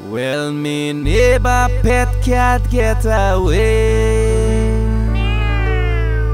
Well, me neighbor pet cat get away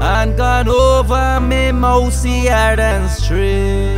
and gone over me mousy yard and stray.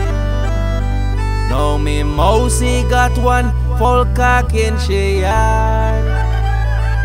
Now me mousy got one full cock in she yard.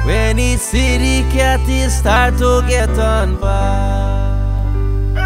When he see the cat, he start to get on bad.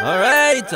Alright.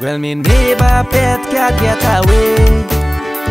Well, me neighbor pet cat get away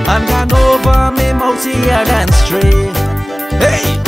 and gone over stray. Hey!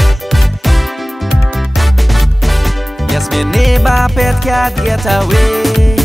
Yes, me neighbor pet cat get away.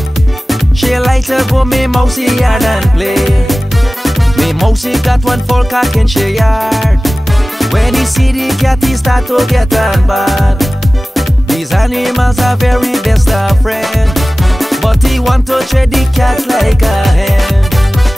She to go me mousy yard and play. Me mousy got one full cock in she yard. When he see the cat, he start to get on bad. These animals are very best of friend, but he want to treat the cat like a hen.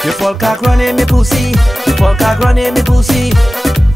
The full cock running me pussy, the cock running me pussy.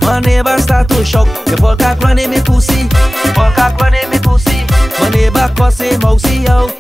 My neighbor start to shock, the full cock running me pussy, the cock running me pussy. My neighbor cause him mousy out.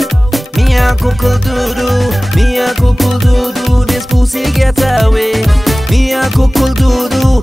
Me a cuckoo doo doo, me a cuckoo doo doo. This pussy get away. Me a cuckoo doo doo,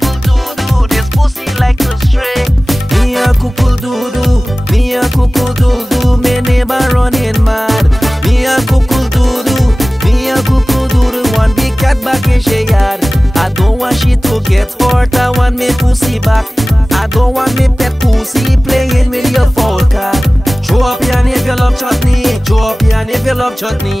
back in she yard. I don't want she to get hurt. I want me pussy back. I don't want me pet pussy playing with your foul cat. Show up your if you love chutney. Show up your if you love chutney.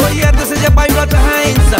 Oh yeah, this is your boy Roger Hinds.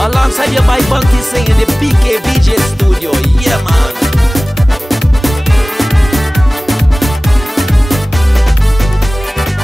Alongside your boy Bunty singing the BKVJ studio. Yeah, man.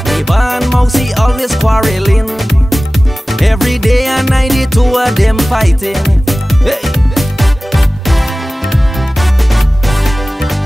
Neighbor and Mousy always quarreling. Every day and night, the two of them fighting. Hey.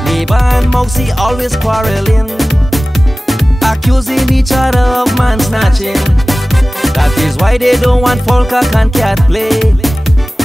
Neighbor and Mousy always quarreling, accusing each other of man snatching. That is why they don't want Folka and cat play.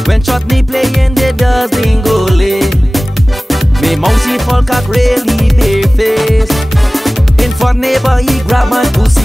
When Chutney playing, they does dingole. Me Mousy Folka really bare face. In front neighbor, he grab my pussy.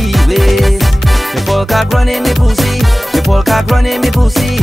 The Folka running me pussy, the Folka running me pussy.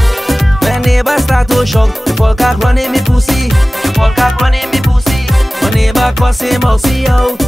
When neighbor start to shock, the Folka running me pussy, the Folka running me pussy. My neighbor cause him mousy out.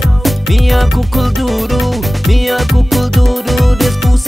Me a cuckoo doo doo, me a cuckoo doo doo. This pussy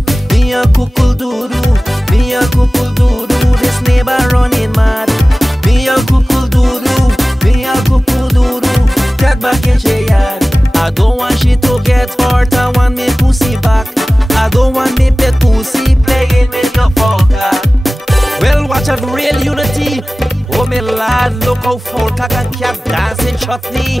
lad, look how folka and cat dancing chutney.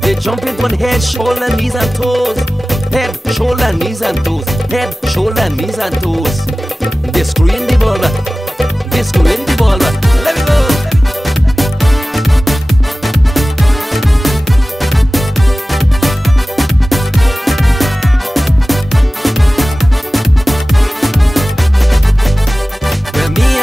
They jumping on head, shoulder, knees and toes. Head, shoulder, knees and toes. Head, shoulder, knees and toes. They screwing the ball. They screwing the ball. Let me go.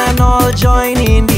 And join in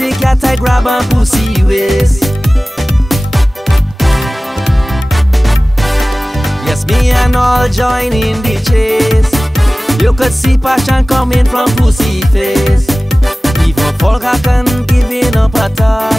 the cat, I grab and pussy waist. Yes, me and all join in the chase. You could see passion coming from pussy face. Even Folga can giving up at all.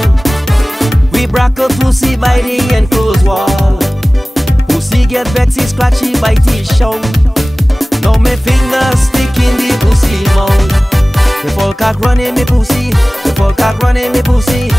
We brack a pussy by the enclosed wall. Pussy get vexy, scratchy, bitey show. Now me fingers stick in the pussy mouth. The cock running me pussy, running me pussy.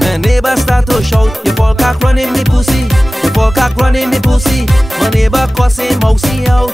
My neighbor start to shout, the full cock running me pussy, the full cock running me pussy. My neighbor cussing mousy out.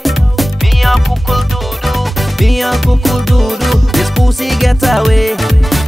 Me a cuckoo doo doo, me a cuckoo doo doo. This pussy get away.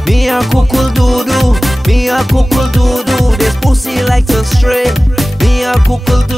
Me a cuckoo doo doo, me a cuckoo doo doo. This pussy like to stray. Me a cuckoo doo,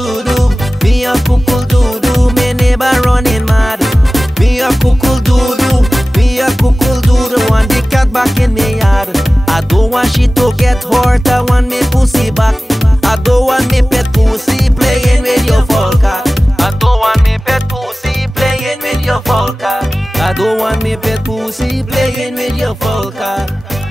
I don't want she to get hurt. I want me pussy back. I don't want me pet pussy playing with your folka. I don't want me pet pussy playing with your folka. I don't want me pet pussy playing with your folka.